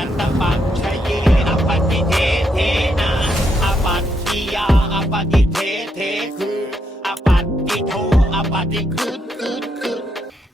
นันตปัจชเยอปฏิเทเทนะอปัตติยาอปฏิเทเทคืออปัตติโทอปฏิคืนคืนคืน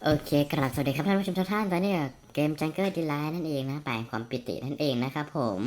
โอเคกราบสวัสดีครับท่านผู้ชมทุกท่านตอนนี้เกมจังเกิลดีไลน์นั่นเองนะแปลงความปิตินั่นเองนะครับผม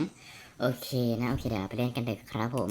โอเคนะโอเคเดี๋ยวเราไปเล่นกันเถอะครับผม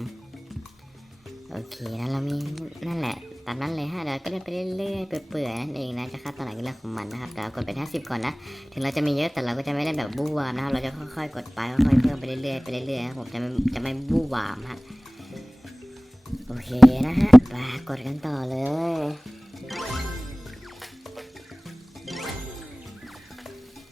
โอเคนะเรามีนั่นแหละ ตามนั้นเลยฮะเดี๋ยวก็เล่นไปเรื่อยๆเปื่อยๆนั่นเองนะจะฆ่าตอนไหนก็เรื่องของมันนะครับแต่เรากดเป็น 50 ก่อนนะ ถึงเราจะมีเยอะแต่เราก็จะไม่เล่นแบบบู๊วามนะครับเราจะค่อยๆ กดไปค่อยๆเพิ่มไปเรื่อยๆไปเรื่อยๆนะผมจะไม่จะไม่บู๊วามฮะโอเคนะฮะไปกดกันต่อเลย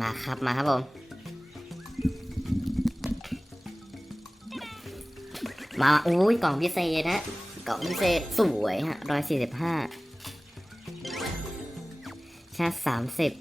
มาครับ มาครับผม มาอุ้ยกล่องพิเศษนะกล่องพิเศษสวยฮะร้อยสี่สิบห้าชาสามสิบ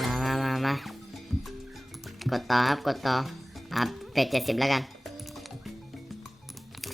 มามามา มากดต่อครับ กดต่ออะเป็ดเจ็ดสิบแล้วกัน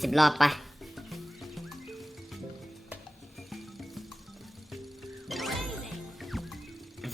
สิบรอบไป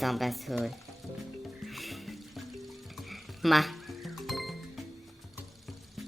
สองแปดศูนย์มา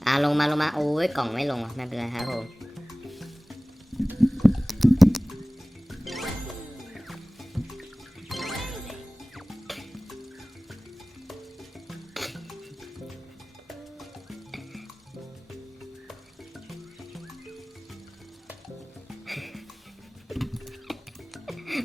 อ่าลงมาลงมา โอ้ยกล่องไม่ลงวะไม่เป็นไรครับผม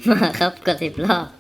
มาครับกดสิบรอบ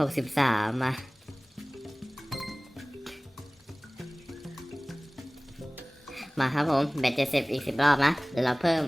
หกสิบสามมามาครับผมแบตเจ็ดสิบอีกสิบรอบนะเดี๋ยวเราเพิ่ม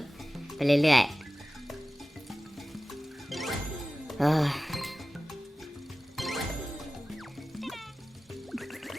ไปเรื่อยๆ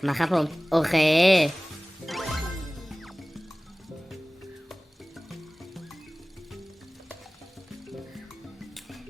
มาครับผม โอเค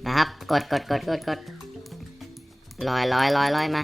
นะครับ กดกดกดกดกด ลอยลอยลอยลอยมา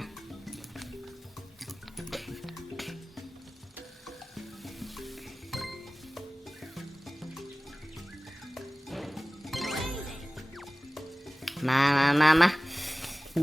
มามามามา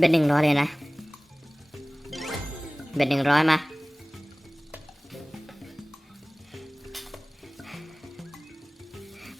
เป็นหนึ่งร้อยเลยนะเป็นหนึ่งร้อยมา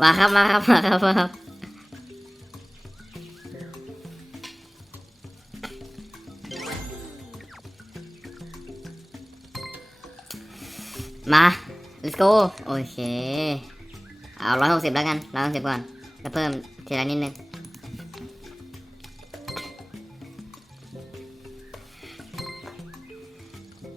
มาครับมาครับมาครับมาครับ let's go โอเค เอาร้อยหกสิบแล้วกันร้อยหกสิบก่อนแล้วเพิ่มทีละนิดนึง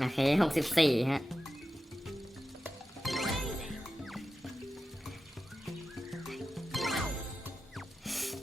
โอเคหกสิบสี่ฮะ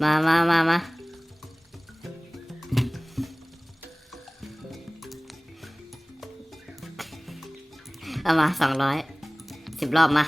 มามามามา เอามาสองร้อยสิบรอบมา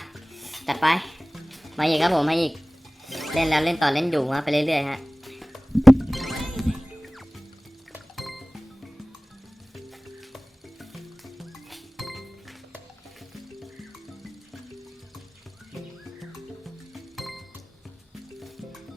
จัดไป มาอีกครับผมมาอีก เล่นแล้วเล่นต่อเล่นอยู่มาไปเรื่อยๆฮะ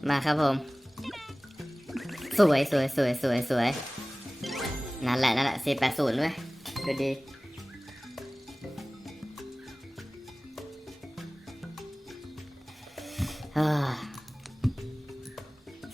มาครับผม สวยสวยสวยสวยสวยนั่นแหละนั่นแหละสี่แปดศูนย์ด้วยดูดี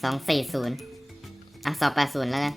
สองสี่ศูนย์อะสองแปดศูนย์แล้วกัน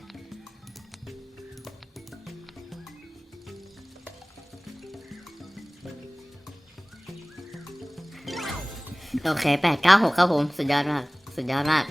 โอเคแปดเก้าหกครับผม สุดยอดมาก สุดยอดมาก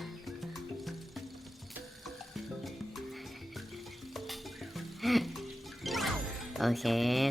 โอเค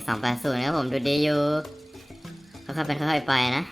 สองแปดศูนย์ครับผม ดูดีอยู่ค่อยๆเป็นค่อยๆไปนะ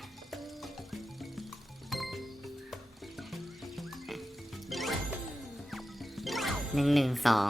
หนึ่งหนึ่งสอง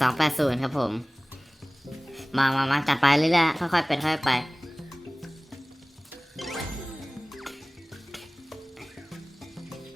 สองแปดศูนย์ครับผม มามามาจัดไปเรื่อยๆค่อยๆเป็นค่อยๆไป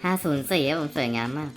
ห้าศูนย์สี่ครับผมสวยงามมาก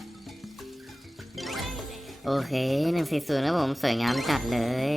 โอเคหนึ่งสี่ศูนย์ครับผมสวยงามจัดเลย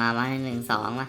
มามาหนึ่งสองมา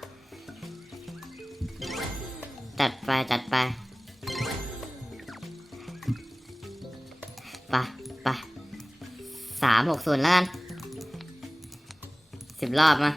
จัดไปจัดไปไป สามหกศูนย์แล้วกันสิบรอบมา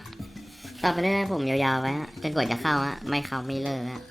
ต่อไปเรื่อยๆผมยาวๆไว้ฮะจนกว่าจะเข้าฮะไม่เข้าไม่เลิกฮะ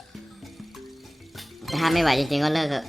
ถ้าไม่ไหวจริงๆก็เลิกเถอะ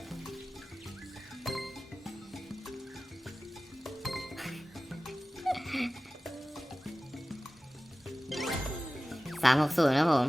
สามหกศูนย์ครับผม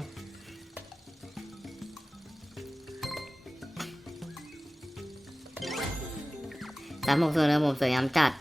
สามหกศูนย์ครับผมสวยงามจัด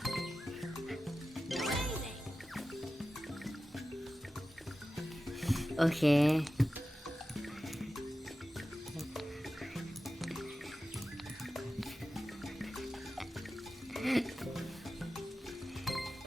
โอเค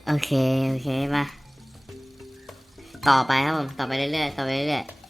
โอเค โอเค มา ต่อไปครับผม ต่อไปเรื่อยๆ ต่อไปเรื่อยๆ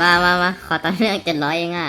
มามามาขอต่อเนื่องเจ็ดร้อยเองอะ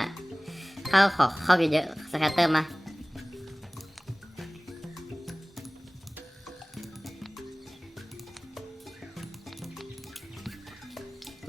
เข้าขอเข้าเยอะๆสแคตเตอร์มา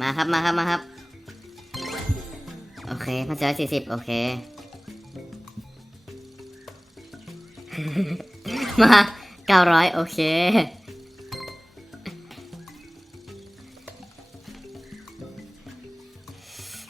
มาครับมาครับมาครับ โอเคมาเจอสี่สิบโอเค มาเก้าร้อยโอเค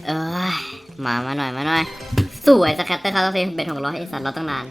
เออมามาหน่อยมาหน่อยสวยสแคตเตอร์คาร์ลเซนเป็นของร้อยไอสัตว์เราตั้งนาน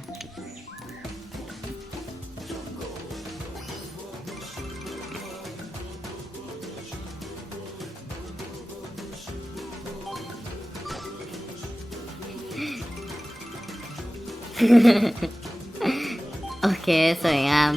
โอเค สวยงาม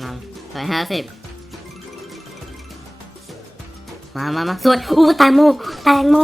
มาร้อยห้าสิบมามามาสวยอู้แตงโมแตงโม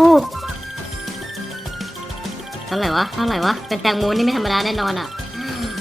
เท่าไหร่วะเท่าไหร่วะ เป็นแตงโมนี่ไม่ธรรมดาแน่นอนอะ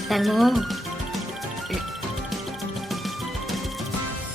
แตงโม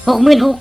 หกหมื่นหก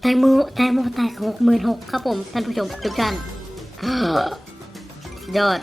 แตงโมแตงโมแตกหกหมื่นหกครับผม ท่านผู้ชมทุกท่านยอด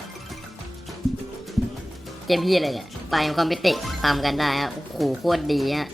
เกมพี่อะไรเนี่ยไปความไปติตามกันได้ฮะโอ้โหโคตรดีฮะ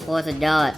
โคตรสุดยอด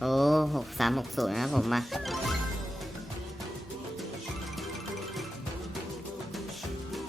โอ้หกสามหกศูนย์นะผมมา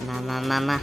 มามามามา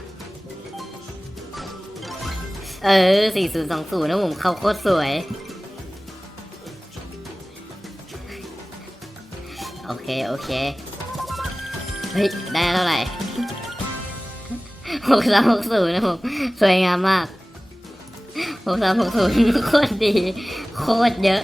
เออสี่ศูนย์สองศูนย์นะผมเข้าโคตรสวย โอเค โอเค เฮ้ย ได้เท่าไหร่หกสามหกศูนย์นะผม สวยงามมากหกสามหกศูนย์โคตรดี โคตรเยอะ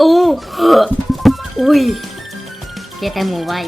อู้อุ้ยเกียแตงโมไว้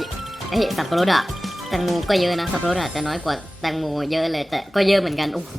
เอ้ยสับปะรดอะแตงโมก็เยอะนะ สับปะรดอะจะน้อยกว่าแตงโมเยอะเลย แต่ก็เยอะเหมือนกัน โอ้โห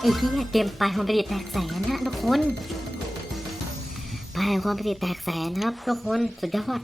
ไอ้ที่เกมไปมันไปดีแตกแสนนะทุกคน ไปความปฏิแตกแสนครับ ทุกคนสุดยอด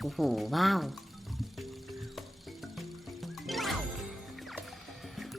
โอ้โหว้าว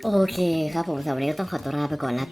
โอเคครับผมสำหรับวันนี้ก็ต้องขอตัวลาไปก่อนละ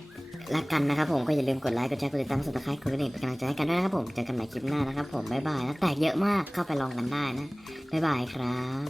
ละกันนะครับผมก็อย่าลืมกดไลค์กดแชร์กดติดตามสุดท้ายกดกระดิ่งเป็นกำลังใจให้กันด้วยนะครับผมเจอกันใหม่คลิปหน้านะครับผมบ๊ายบายนะแตกเยอะมากเข้าไปลองกันได้นะบ๊ายบายครับ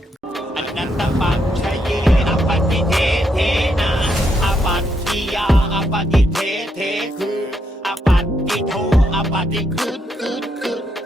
อนันตปัจชยเยอปฏิเทเทนะอปัตติยา ปฏิเทเทคืออปัตติโทอปฏิคือ